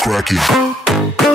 cracking.